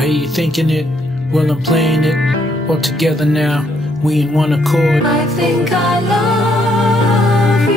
I hear you thinking it, well I'm playing it, all together now, we in one accord. I think I love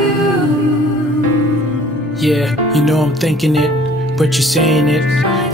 you. Yeah, you know I'm thinking it, but you're saying it.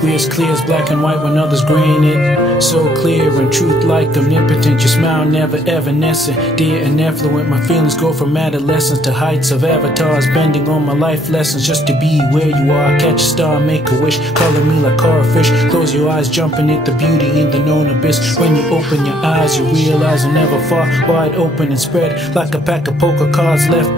We as clear as black and white when others graying it. So clear and truth like omnipotent. Your smile never evanescent. Dear and effluent, my feelings go from adolescence to heights of avatars. Bending on my life lessons just to be where you are. Catch a star, make a wish. Color me like fish. Close your eyes, jumping at the beauty in the known abyss. When you open your eyes, you realize I'm never far. Wide open and spread like a pack of poker cards. Left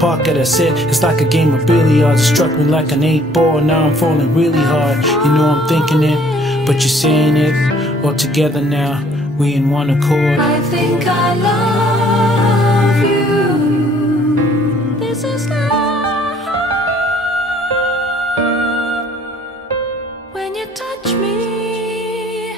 pocket, I said. It's like a game of billiards. It struck me like an eight ball. Now I'm falling really hard. You know I'm thinking it, but you're saying it all together now. We in one accord. I think I love you. This is love. When you touch me,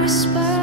whisper.